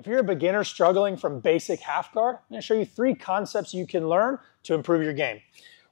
If you're a beginner struggling from basic half guard, I'm gonna show you three concepts you can learn to improve your game.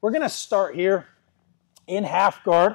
We're gonna start here in half guard.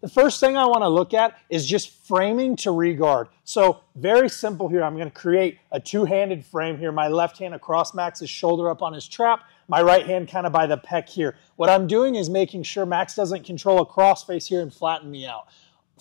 The first thing I wanna look at is just framing to re-guard. So very simple here. I'm gonna create a two-handed frame here. My left hand across Max's shoulder up on his trap, my right hand kind of by the pec here. What I'm doing is making sure Max doesn't control a crossface here and flatten me out.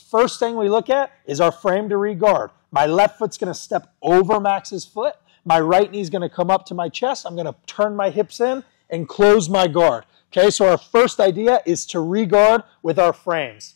First thing we look at is our frame to re-guard. My left foot's gonna step over Max's foot. My right knee's gonna come up to my chest. I'm gonna turn my hips in and close my guard. Okay, so our first idea is to re-guard with our frames.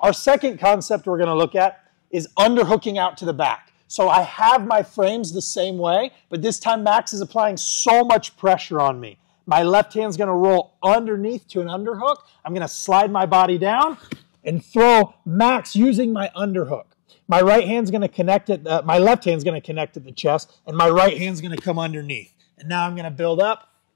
Our second concept we're gonna look at is underhooking out to the back. So I have my frames the same way, but this time Max is applying so much pressure on me. My left hand's gonna roll underneath to an underhook. I'm gonna slide my body down and throw Max using my underhook. My right hand's going to connect it, uh, my left hand's going to connect at the chest, and my right hand's going to come underneath. And now I'm going to build up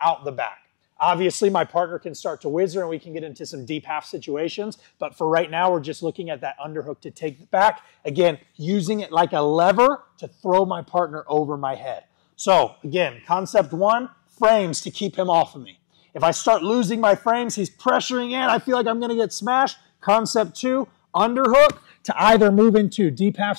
out the back. Obviously, my partner can start to whizzer and we can get into some deep half situations. But for right now, we're just looking at that underhook to take the back. Again, using it like a lever to throw my partner over my head. So again, concept one, frames to keep him off of me. If I start losing my frames, he's pressuring in, I feel like I'm going to get smashed. Concept two, underhook to either move into deep half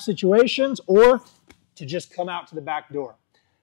situations or to just come out to the back door.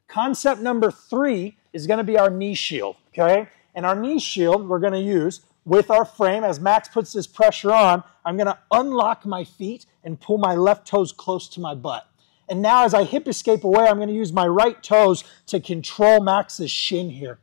Concept number three is going to be our knee shield, okay? And our knee shield we're going to use with our frame. As Max puts this pressure on, I'm going to unlock my feet and pull my left toes close to my butt. And now as I hip escape away, I'm going to use my right toes to control Max's shin here.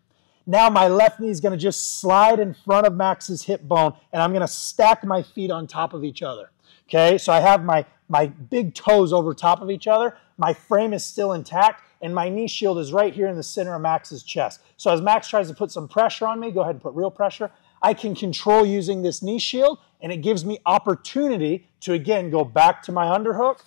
Now my left knee is going to just slide in front of Max's hip bone, and I'm going to stack my feet on top of each other. Okay, so I have my, my big toes over top of each other. My frame is still intact, and my knee shield is right here in the center of Max's chest. So as Max tries to put some pressure on me, go ahead and put real pressure. I can control using this knee shield, and it gives me opportunity to, again, go back to my underhook,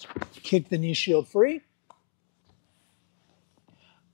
kick the knee shield free,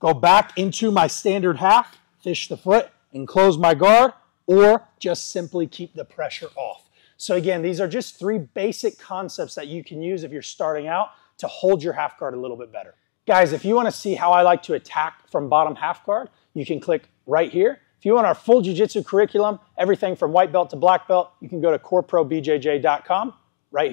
go back into my standard half, fish the foot, and close my guard, or just simply keep the pressure off. So again, these are just three basic concepts that you can use if you're starting out to hold your half guard a little bit better. Guys, if you want to see how I like to attack from bottom half guard, you can click right here. If you want our full jiu-jitsu curriculum, everything from white belt to black belt, you can go to coreprobjj.com right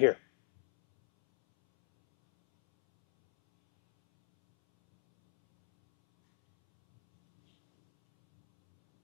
here.